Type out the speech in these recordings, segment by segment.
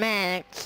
แม่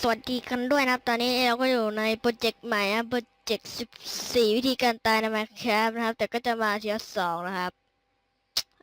สวัสดีกันด้วยนะครับ ตอนนี้เราก็อยู่ในโปรเจกต์ใหม่นะโปรเจกต์14วิธีการตายใน Minecraft นะครับ แต่ก็จะมาทีละสองนะครับ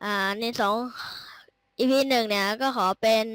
อ่าในสอง EP หนึ่งเนี่ย ก็ขอเป็น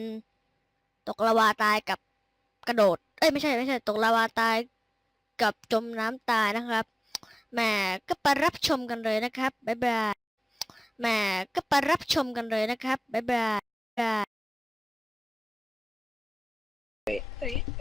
ตกลาวาตายกับกระโดด เอ้ยไม่ใช่ไม่ใช่ ตกลาวาตายกับจมน้ำตายนะครับแหมก็ไปรับชมกันเลยนะครับบ๊ายบายแหมก็ไปรับชมกันเลยนะครับบ๊ายบาย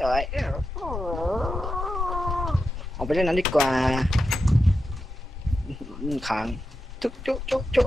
เอ้ยออกไปเล่นนั้นดีกว่าค้างจุ๊จุ๊จุ๊จุ๊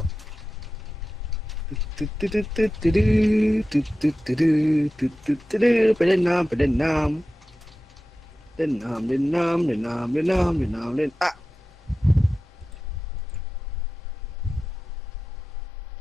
ไปเล่นน้ำไปเล่นน้ำเล่นน้ำเล่นน้ำเล่นน้ำเล่นน้ำเล่นน้ำเล่นอะ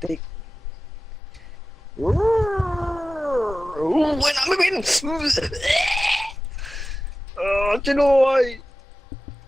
ติ๊ก อ้โหว่ายน้ำไม่เป็นเออช่วยด้วย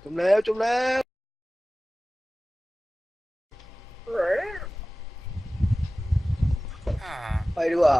จมแล้วจมแล้วไปดีกว่า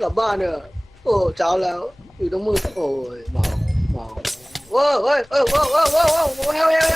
กลับบ้านเนอะโอ้เช้าแล้ว อยู่ตรงมือโอ้ยเมาเมาว้าวเฮ้ยเฮ้ยว้าวว้าวว้าวว้าวเฮ้ยเฮ้ยเฮ้ย